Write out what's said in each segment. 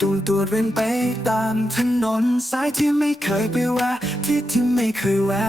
ตัวเรียนไปตามถนนสายที่ไม่เคยไปแวะที่ที่ไม่เคยแวะ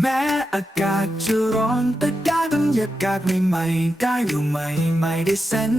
แม้อากาศจะร้อนแต่ได้บรรยากาศใหม่ๆได้อยู่ใหม่ใหม่ได้เส้น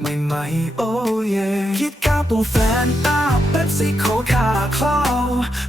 ใหม่ๆโอ้เย่คิดข้าวปูแฟนตาเป๊ปซี่โคคาคลาว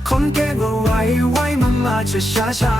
คนเก็บเอาไว้ไว้มันมาจะช้าช้า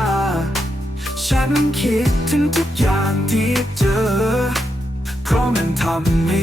ๆฉันคิดถึงทุกอย่างที่เจอเพราะมันทำให้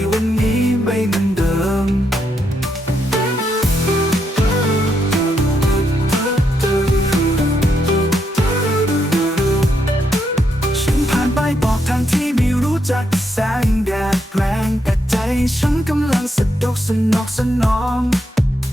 ฉันกำลังสะดกสนอกสนอง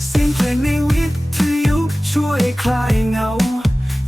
เสียงเพลงในวิทยุช่วยคลายเหงา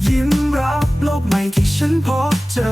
ยิ้มรับโลกใหม่ที่ฉันพบเจอ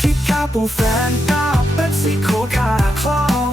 คิดข้าปูแฟนก้าเป็ปซี่โคคาคลาว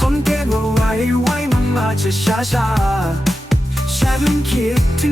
คนเก็บเอาไว้ไว้มันมาจะช้าช้าฉันคิดถึง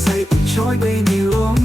ใส่อุ่นช้อยไปในลม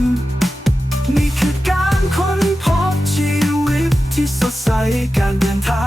นี่คือการค้นพบชีวิตที่สดใสการเดินทาง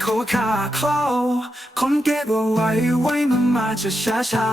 เป๊ปซี่โคคาคลาคนเก็บเอาไว้ไว้มันมาจะช้าช้า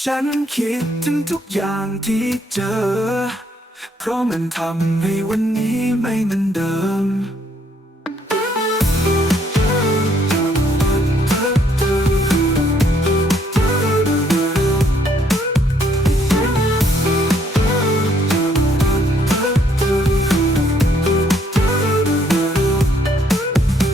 ฉันคิดถึงทุกอย่างที่เจอ เพราะมันทำให้วันนี้ไม่เหมือน